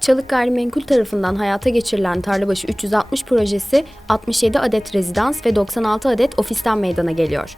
Çalık Gayrimenkul tarafından hayata geçirilen Tarlabaşı 360 projesi 67 adet rezidans ve 96 adet ofisten meydana geliyor.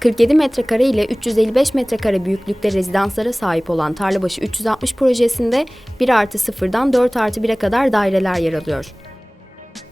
47 metrekare ile 355 metrekare büyüklükte rezidanslara sahip olan Tarlabaşı 360 projesinde 1 artı 0'dan 4 artı 1'e kadar daireler yer alıyor.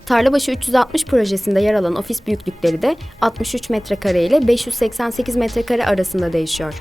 Tarlabaşı 360 projesinde yer alan ofis büyüklükleri de 63 metrekare ile 588 metrekare arasında değişiyor.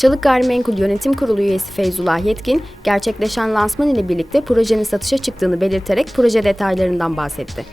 Çalık Gayrimenkul Yönetim Kurulu üyesi Feyzullah Yetkin, gerçekleşen lansman ile birlikte projenin satışa çıktığını belirterek proje detaylarından bahsetti.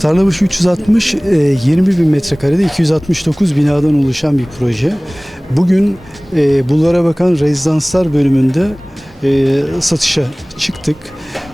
Tarlabaşı 360 e, 21 bin metrekarede 269 binadan oluşan bir proje. Bugün e, Bulvara Bakan Rezidanslar bölümünde e, satışa çıktık.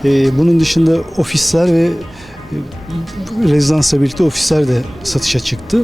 E, Bunun dışında ofisler ve e, rezidansla birlikte ofisler de satışa çıktı.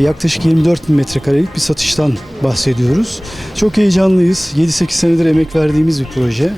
Yaklaşık 24 bin metrekarelik bir satıştan bahsediyoruz. Çok heyecanlıyız. 7-8 senedir emek verdiğimiz bir proje.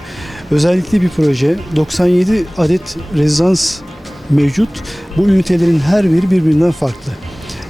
Özellikle bir proje. 97 adet rezidans mevcut. Bu ünitelerin her biri birbirinden farklı.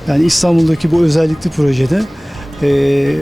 Yani İstanbul'daki bu özellikli projede eee,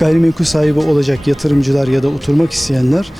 gayrimenkul sahibi olacak yatırımcılar ya da oturmak isteyenler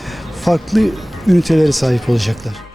farklı ünitelere sahip olacaklar.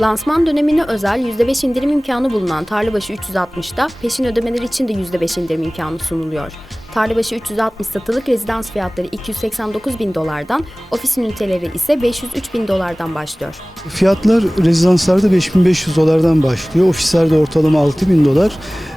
Lansman dönemine özel %5 indirim imkanı bulunan Tarlabaşı 360'da peşin ödemeler için de %5 indirim imkanı sunuluyor. Tarlabaşı 360 satılık rezidans fiyatları 289 bin dolardan, ofis üniteleri ise 503 bin dolardan başlıyor. Fiyatlar rezidanslarda 5500 dolardan başlıyor. Ofislerde ortalama 6000 dolar.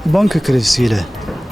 Banka kredisiyle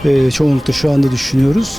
eee, çoğunlukla şu anda düşünüyoruz.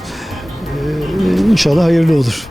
Eee, İnşallah hayırlı olur.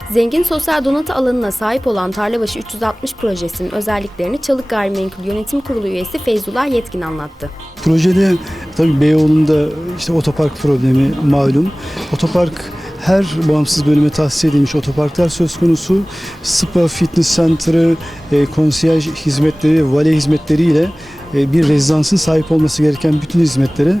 Zengin sosyal donatı alanına sahip olan Tarlabaşı 360 projesinin özelliklerini Çalık Gayrimenkul Yönetim Kurulu üyesi Feyzullah Yetkin anlattı. Projede tabii Beyoğlu'nda işte otopark problemi malum. Otopark her bağımsız bölüme tahsis edilmiş otoparklar söz konusu. Spa, fitness center'ı, e, konsiyaj hizmetleri, vale hizmetleriyle e, bir rezidansın sahip olması gereken bütün hizmetlere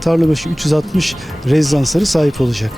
Tarlabaşı 360 rezidansları sahip olacak.